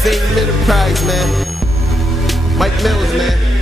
Satan Enterprise, man. Mike Mills, man.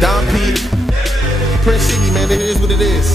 Don P. Prince City, man. It is what it is.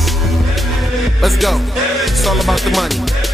Let's go. It's all about the money.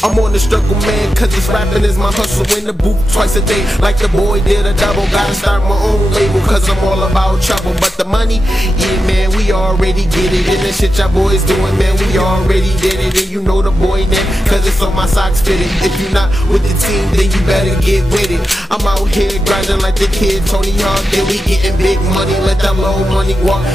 I'm on the struggle, man, cause this rapping is my hustle in the booth twice a day. Like the boy did a double, gotta start my own label, cause I'm all about trouble. But the money, yeah, man, we already get it. And the shit y'all boys doing, man, we already did it. And you know the boy name, cause it's on my socks fitted. If you're not with the team, then you better get with it. I'm out here grinding like the kid Tony Hawk, then we getting big money, let that low money walk.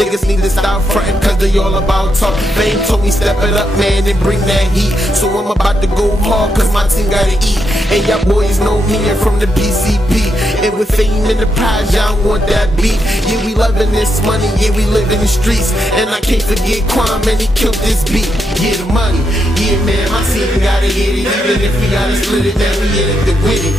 Niggas need to stop fronting, cause they all about talk. Fame told me step it up, man, and bring that heat. So I'm about to go hard cause my team gotta eat. And y'all boys know me and from the PCP. And with fame and the prize, y'all want that beat. Yeah, we loving this money, yeah, we live in the streets. And I can't forget Kwame, man, he killed this beat. Yeah, the money, yeah, man, my team gotta get it. Even if we gotta split it, then we in it to win it.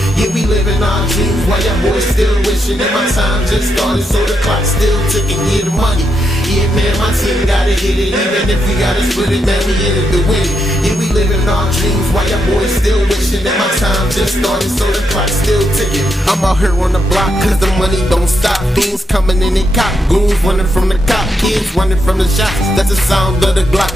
Yeah, we living our dreams while y'all boys still wishing. And my time just started, so the clock still ticking. Yeah, the money. Yeah, man, my team gotta hit it. Even if we gotta split it, then we in it to win. Yeah, we living our dreams while y'all boys still wishing that my time just started, so the clock still ticking. I'm out here on the block, cause the money don't stop. Things coming in and cop, goons running from the cop, kids running from the shots. That's the sound of the Glock,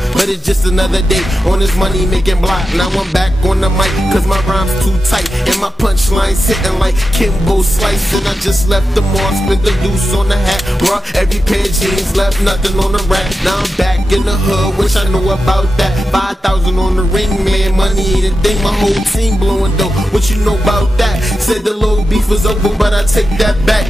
but it's just another day on this money making block. Now I'm back on the mic, cause my rhyme's too tight, and my punchlines hitting like Kimbo Slice. And I just left the mall, spent the deuce on the hat, bro. Every pair of jeans left nothing on the rack. Now I'm back in the hood, wish I knew about that. 5,000 on the ring, man, money ain't a thing. My whole team blowing dope, what you know about that? Said the little beef was over, but I take that back.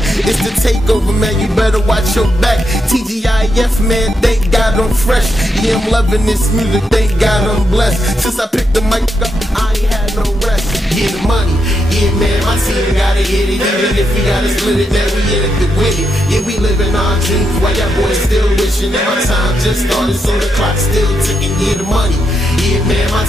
It's the takeover, man, you better watch your back. TGIF, man, thank God I'm fresh. Yeah, I'm loving this music, thank God I'm blessed. Since I picked the mic up, I ain't had no rest. Yeah, the money, yeah, man, my team gotta get it. Even if we gotta split it, then we in it to win it. Yeah, we living our dreams while y'all boys still wishing that my time just started, so the clock still ticking. Yeah, the money,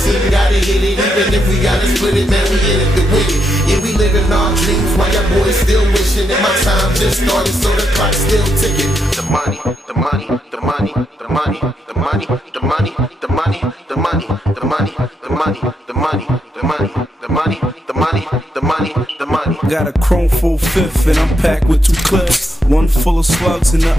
yeah, man, my team gotta hit it. Even if we gotta split it, man, we in it to win it. Yeah, we living our dreams while y'all boys still wishing that my time just started, so the clock still ticking. The money, the money, the money, the money, the money, the money, the money, the money, the money, the money, the money, the money, the money, the money, the money, the money. Got a chrome full fifth and I'm packed with two clips. One full of slugs and the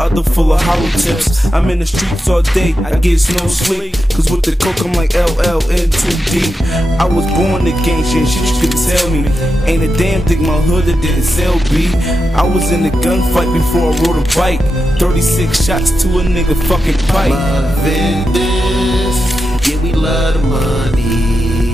other full of hollow tips. I'm in the streets all day, I get no sleep. Cause with the coke I'm like LL in too deep. I was born to gang shit, shit you could tell me. Ain't a damn thing my hood that didn't sell B. I was in the gunfight before I rode a bike. 36 shots to a nigga fucking pipe. Loving this, yeah, we love the money.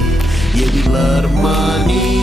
Yeah, we love the money.